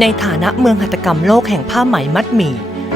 ในฐานะเมืองหัตถกรรมโลกแห่งผ้าไหมมัดหมี่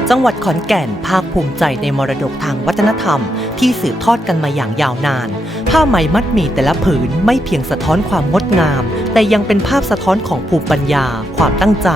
จังหวัดขอนแก่นภาคภูมิใจในมรดกทางวัฒนธรรม ที่สืบทอดกันมาอย่างยาวนาน ผ้าไหมมัดหมี่แต่ละผืนไม่เพียงสะท้อนความงดงาม แต่ยังเป็นภาพสะท้อนของภูมิปัญญา ความตั้งใจ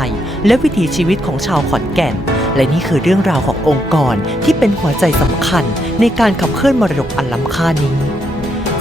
และวิถีชีวิตของชาวขอนแก่น และนี่คือเรื่องราวขององค์กรที่เป็นหัวใจสำคัญในการขับเคลื่อนมรดกอันล้ำค่านี้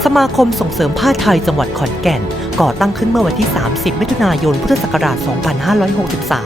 สมาคมส่งเสริมผ้าไทยจังหวัดขอนแก่น ก่อตั้งขึ้นเมื่อวันที่ 30 มิถุนายน พุทธศักราช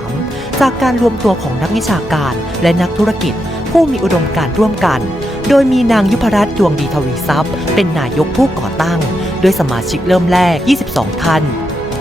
2563 จากการรวมตัวของนักวิชาการและนักธุรกิจ ผู้มีอุดมการ์ร่วมกัน โดยมีนางยุพรัตน์ดวงดีทวีทรัพย์ เป็นนายกผู้ก่อตั้งด้วยสมาชิกเริ่มแรก 22 ท่าน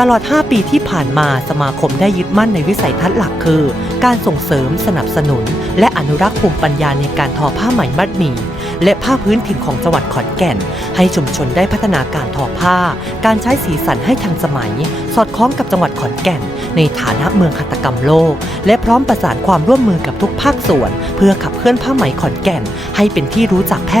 ตลอด 5 ปีที่ผ่านมาสมาคมได้ยึดมั่นในวิสัยทัศน์หลักคือ การส่งเสริมสนับสนุน และอนุรักษ์ภูมิปัญญาในการทอผ้าไหมมัดหมี่และผ้าพื้นถิ่นของจังหวัดขอนแก่น ให้ชุมชนได้พัฒนาการทอผ้า การใช้สีสันให้ทันสมัย สอดคล้องกับจังหวัดขอนแก่น ในฐานะเมืองหัตถกรรมโลก และพร้อมประสานความร่วมมือกับทุกภาคส่วน เพื่อขับเคลื่อนผ้าไหมขอนแก่น ให้เป็นที่รู้จักแพร่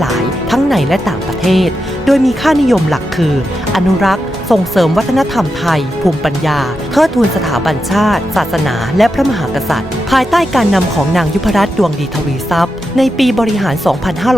หลาย ทั้งในและต่างประเทศ โดยมีค่านิยมหลักคือ อนุรักษ์ ส่งเสริมวัฒนธรรมไทย ภูมิปัญญาเทิดทูนสถาบันชาติ ศาสนา และพระมหากษัตริย์ ภายใต้การนำของนางยุพรัตน์ดวงดีทวีทรัพย์ ในปีบริหาร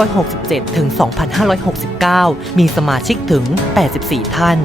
2567 ถึง 2569 มีสมาชิกถึง 84 ท่าน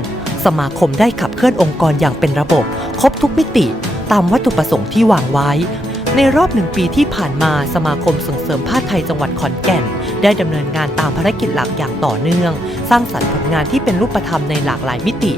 สมาคมได้ขับเคลื่อนองค์กรอย่างเป็นระบบ ครบทุกมิติ ตามวัตถุประสงค์ที่วางไว้ ในรอบหนึ่งปีที่ผ่านมาสมาคมส่งเสริมผ้าไทยจังหวัดขอนแก่น ได้ดำเนินงานตามภารกิจหลักอย่างต่อเนื่อง สร้างสรรค์ผลงานที่เป็นรูปธรรมในหลากหลายมิติ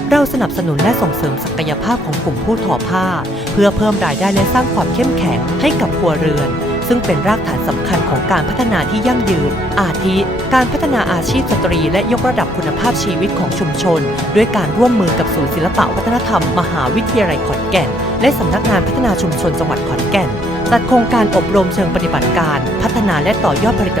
เราสนับสนุนและส่งเสริมศักยภาพของกลุ่มผู้ทอผ้า เพื่อเพิ่มรายได้และสร้างความเข้มแข็งให้กับครัวเรือน ซึ่งเป็นรากฐานสำคัญของการพัฒนาที่ยั่งยืน อาทิ การพัฒนาอาชีพสตรีและยกระดับคุณภาพชีวิตของชุมชน ด้วยการร่วมมือกับศูนย์ศิลปวัฒนธรรม มหาวิทยาลัยขอนแก่น และสำนักงานพัฒนาชุมชนจังหวัดขอนแก่นจัดโครงการอบรมเชิงปฏิบัติการ พัฒนาและต่อยอดผลิต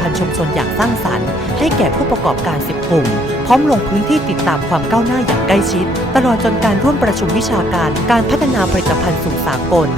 ภัณฑ์ชุมชนอย่างสร้างสรรค์ ให้แก่ผู้ประกอบการ 10 กลุ่ม พร้อมลงพื้นที่ติดตามความก้าวหน้าอย่างใกล้ชิด ตลอดจนการร่วมประชุมวิชาการ การพัฒนาผลิตภัณฑ์สู่สากล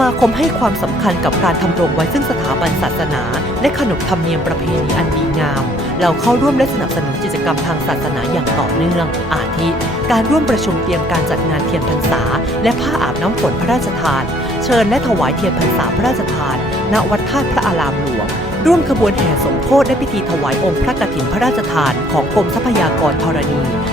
มาคมให้ความสำคัญกับการทำรงไว้ซึ่งสถาบันศาสนา และขนบธรรมเนียมประเพณีอันดีงาม เราเข้าร่วมและสนับสนุนกิจกรรมทางศาสนาอย่างต่อเนื่อง อาทิ การร่วมประชุมเตรียมการจัดงานเทียนพรรษา และผ้าอาบน้ำฝนพระราชทาน เชิญและถวายเทียนพรรษาพระราชทาน ณ วัดธาตุพระอารามหลวง ร่วมขบวนแห่สมโพธิและพิธีถวายองค์พระกฐินพระราชทาน ของกรมทรัพยากรธรณี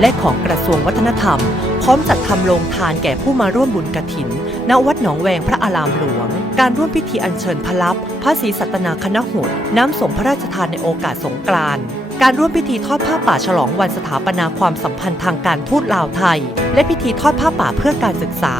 และของกระทรวงวัฒนธรรม พร้อมจัดทำโรงทานแก่ผู้มาร่วมบุญกฐิน ณ วัดหนองแวงพระอารามหลวง การร่วมพิธีอัญเชิญพระลับ ระศรีสัตนาคณหุตน้ำสงพระราชทานในโอกาสสงกรานต์ การร่วมพิธีทอดผ้าป่าฉลองวันสถาปนาความสัมพันธ์ทางการทูตลาวไทย และพิธีทอดผ้าป่าเพื่อการศึกษา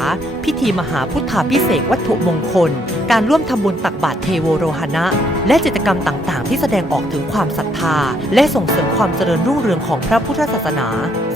พิธีมหาพุทธาพิเศษวัตถุมงคล การร่วมทำบุญตักบาตรเทโวโรหณะ และกิจกรรมต่างๆ ที่แสดงออกถึงความศรัทธา และส่งเสริมความเจริญรุ่งเรืองของพระพุทธศาสนา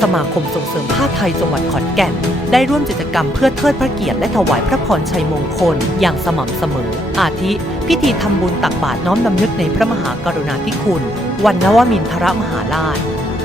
สมาคมส่งเสริมผ้าไทยจังหวัดขอนแก่น ได้ร่วมกิจกรรมเพื่อเทิดพระเกียรติและถวายพระพรชัยมงคล อย่างสม่ำเสมอ อาทิ พิธีทำบุญตักบาตรน้อมนำนึกในพระมหากรุณาธิคุณ วันนวมินทรมหาราช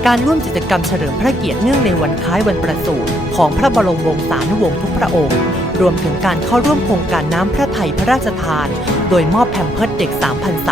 การร่วมกิจกรรมเฉลิมพระเกียรติเนื่องในวันคล้ายวันประสูติของพระบรมวงศานุวงศ์ทุกพระองค์ รวมถึงการเข้าร่วมโครงการน้ำพระไทยพระราชทาน โดยมอบแผ่นเพิร์ดเด็ก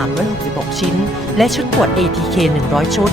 3,366 ชิ้น และชุดตรวจ ATK 100 ชุด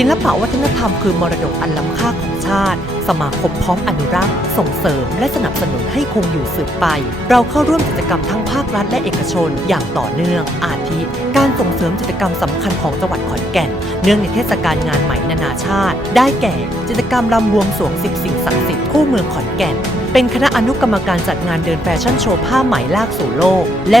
ศิลปะวัฒนธรรมคือมรดกอันล้ำค่าของชาติ สมาคมพร้อมอนุรักษ์ ส่งเสริม และสนับสนุนให้คงอยู่สืบไป เราเข้าร่วมกิจกรรมทั้งภาครัฐและเอกชนอย่างต่อเนื่อง อาทิ การส่งเสริมกิจกรรมสำคัญของจังหวัดขอนแก่น เนื่องในเทศกาลงานใหม่นานาชาติ ได้แก่กิจกรรมลำบวงสวงสิบสิ่งศักดิ์สิทธิ์คู่เมืองขอนแก่น เป็นคณะอนุกรรมการจัดงานเดินแฟชั่นโชว์ผ้าไหมลากสู่โลก และ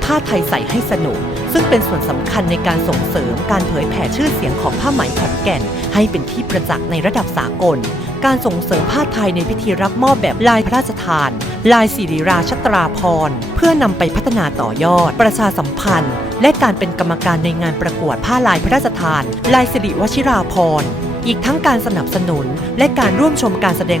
ผ้าไทยใส่ให้สนุก ซึ่งเป็นส่วนสำคัญในการส่งเสริมการเผยแผ่ชื่อเสียงของผ้าไหมขอนแก่น ให้เป็นที่ประจักษ์ในระดับสากล การส่งเสริมผ้าไทยในพิธีรับมอบแบบลายพระราชทาน ลายสิริราชตราพร เพื่อนำไปพัฒนาต่อยอด ประชาสัมพันธ์ และการเป็นกรรมการในงานประกวดผ้าลายพระราชทาน ลายสิริวชิราพร อีกทั้งการสนับสนุน และการร่วมชมการแสดง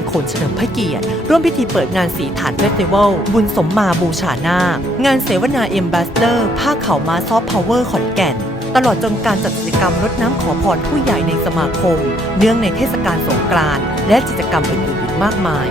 โขนเฉลิมพระเกียรติ ร่วมพิธีเปิดงานสีฐานเฟสติวัล บุญสมมาบูชานาคงานเสวนาเอ็มบัสเตอร์ผ้าขาวม้าซอฟต์พาวเวอร์ขอนแก่น ตลอดจนการจัดกิจกรรมรดน้ำขอพรผู้ใหญ่ในสมาคม เนื่องในเทศกาลสงกรานต์และกิจกรรมอื่นๆอีกมากมาย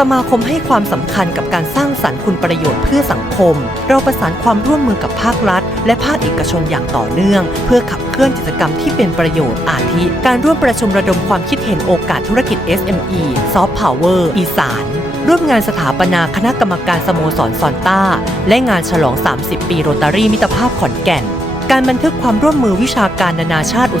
สมาคมให้ความสำคัญกับการสร้างสรรค์คุณประโยชน์เพื่อสังคม เราประสานความร่วมมือกับภาครัฐ และภาคเอกชนอย่างต่อเนื่อง เพื่อขับเคลื่อนกิจกรรมที่เป็นประโยชน์อาทิ การร่วมประชุมระดมความคิดเห็นโอกาสธุรกิจ SME Soft Power อีสานร่วมงานสถาปนาคณะกรรมการสโมสรซอนต้า และงานฉลอง 30 ปีโรตารี่มิตรภาพขอนแก่น การบันทึกความร่วมมือวิชาการนานาชาติอุ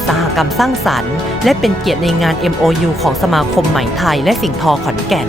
ตสาหกรรมสร้างสรรค์ และเป็นเกียรติในงาน MOU ของสมาคมไหม่ไทย และสิ่งทอขอนแก่น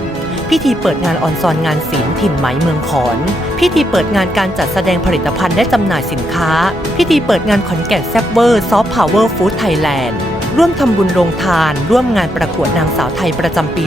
พิธีเปิดงานออนซอนงานศิลป์ถิ่นไหมเมืองขอน พิธีเปิดงานการจัดแสดงผลิตภัณฑ์และจำหน่ายสินค้า พิธีเปิดงานขอนแก่นแซบเวอร์ซอฟต์พาวเวอร์ฟู้ดไทยแลนด์ร่วมทำบุญโรงทาน ร่วมงานประกวดนางสาวไทยประจำปี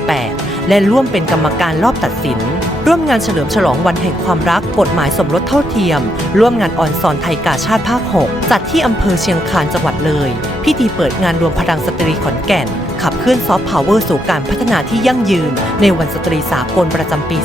2568 และร่วมเป็นกรรมการรอบตัดสิน ร่วมงานเฉลิมฉลองวันแห่งความรักกฎหมายสมรสเท่าเทียม ร่วมงานออนซอนไทยกาชาติภาค 6 จัดที่อำเภอเชียงคานจังหวัดเลย พิธีเปิดงานรวมพลังสตรีขอนแก่น ขับเคลื่อนซอฟต์พาวเวอร์สู่การพัฒนาที่ยั่งยืน ในวันสตรีสากลประจำปี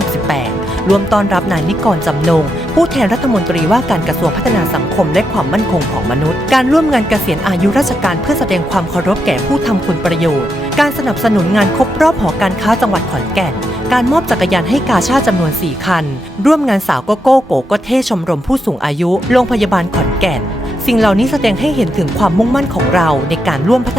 2568 รวมต้อนรับนายนิกรจำนง ผู้แทนรัฐมนตรีว่าการกระทรวงพัฒนาสังคมและความมั่นคงของมนุษย์ การร่วมงานเกษียณอายุราชการเพื่อแสดงความเคารพแก่ผู้ทำคุณประโยชน์ การสนับสนุนงานครบรอบหอการค้าจังหวัดขอนแก่นการมอบจักรยานให้กาชาติจำนวน 4 คัน ร่วมงานสาวโกโก้โกโก็เท่ชมรมผู้สูงอายุ โรงพยาบาลขอนแก่น สิ่งเหล่านี้แสดงให้เห็นถึงความมุ่งมั่นของเราในการร่วมพัฒ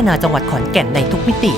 นาจังหวัดขอนแก่นในทุกมิติ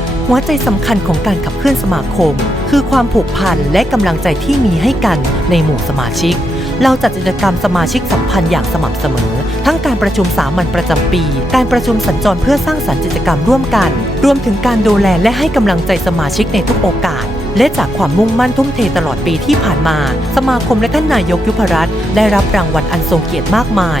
หัวใจสำคัญของการขับเคลื่อนสมาคม คือความผูกพันและกำลังใจที่มีให้กันในหมู่สมาชิก เราจัดกิจกรรมสมาชิกสัมพันธ์อย่างสม่ำเสมอ ทั้งการประชุมสามัญประจำปี การประชุมสัญจรเพื่อสร้างสรรค์กิจกรรมร่วมกัน รวมถึงการดูแลและให้กำลังใจสมาชิกในทุกโอกาส และจากความมุ่งมั่นทุ่มเทตลอดปีที่ผ่านมา สมาคมและท่านนายกยุพรัตน์ได้รับรางวัลอันทรงเกียรติมากมาย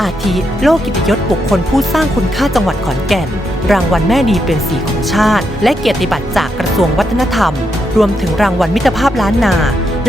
อาทิโลกกิตยศบุคคลผู้สร้างคุณค่าจังหวัดขอนแก่น รางวัลแม่ดีเป็นสีของชาติ และเกียรติบัตรจากกระทรวงวัฒนธรรม รวมถึงรางวัลมิตรภาพล้านนา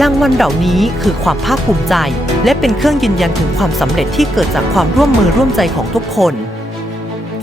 รางวัลเหล่านี้คือความภาคภูมิใจ และเป็นเครื่องยืนยันถึงความสำเร็จที่เกิดจากความร่วมมือร่วมใจของทุกคน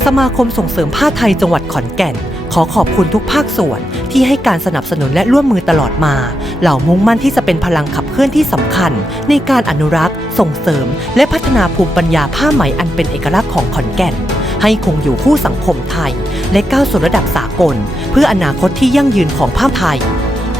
สมาคมส่งเสริมผ้าไทยจังหวัดขอนแก่น ขอขอบคุณทุกภาคส่วนที่ให้การสนับสนุนและร่วมมือตลอดมา เหล่ามุ่งมั่นที่จะเป็นพลังขับเคลื่อนที่สำคัญ ในการอนุรักษ์ ส่งเสริม และพัฒนาภูมิปัญญาผ้าไหมอันเป็นเอกลักษณ์ของขอนแก่น ให้คงอยู่คู่สังคมไทย และก้าวสู่ระดับสากล เพื่ออนาคตที่ยั่งยืนของผ้าไทย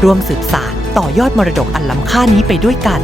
ร่วมสืบสานต่อยอดมรดกอันล้ำค่านี้ไปด้วยกัน